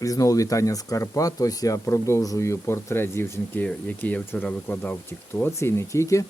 І знову вітання з Карпат. Ось я продовжую портрет дівчинки, який я вчора викладав в Тіктоці, і не тільки.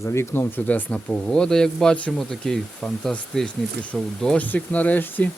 За вікном чудесна погода, як бачимо, такий фантастичний пішов дощик нарешті.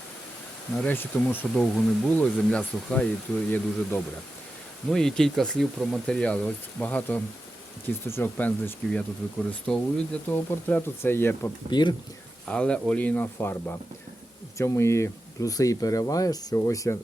Нарешті, тому що довго не було, земля суха і є дуже добре. Ну і кілька слів про матеріали. Ось багато кісточок пензличків я тут використовую для того портрету. Це є папір, але олійна фарба. В цьому і плюси і переваги, що ось я е,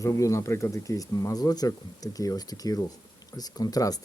зроблю, наприклад, якийсь мазочок, такий ось такий рух. Ось контраст.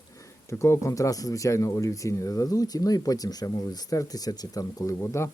Такого контрасту, звичайно, олівці не дадуть, ну і потім ще можуть стертися, чи там, коли вода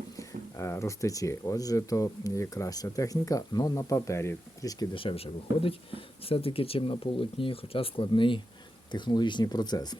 е, розтече. Отже, то є краща техніка, але на папері трішки дешевше виходить, все-таки, чим на полотні, хоча складний технологічний процес.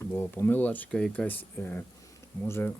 Бо помилочка якась е, може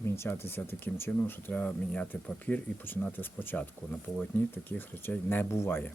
увінчатися таким чином, що треба міняти папір і починати спочатку. На полотні таких речей не буває.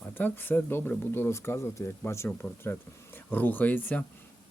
А так все добре, буду розказувати. Як бачимо, портрет рухається,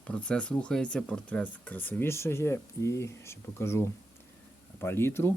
процес рухається, портрет красивіше є. І ще покажу палітру,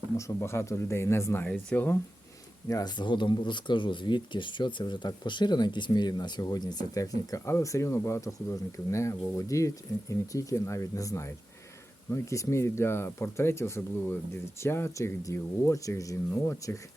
тому що багато людей не знають цього. Я згодом розкажу, звідки, що це вже так поширено, в якійсь мірі на сьогодні ця техніка, але все рівно багато художників не володіють і не тільки навіть не знають. Ну, в якійсь мірі для портретів, особливо дитячих, дівочих, жіночих,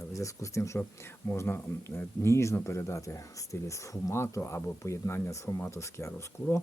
е, в зв'язку з тим, що можна е, ніжно передати в стилі сфумато або поєднання сфумато з кіароскуро.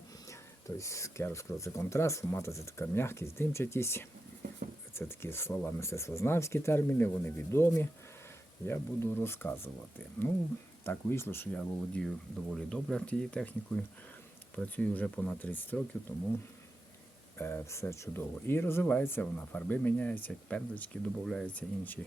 Тобто кіароскуро це контраст, сфумато це така м'якість, димчатість. Це такі слова мистецтвознавські терміни, вони відомі. Я буду розказувати. Ну, так вийшло, що я володію доволі добре тією технікою. Працюю вже понад 30 років, тому все чудово. І розвивається вона, фарби міняються, пензлички додаються інші.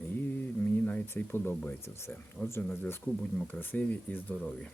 І мені навіть це і подобається все. Отже, на зв'язку будьмо красиві і здорові.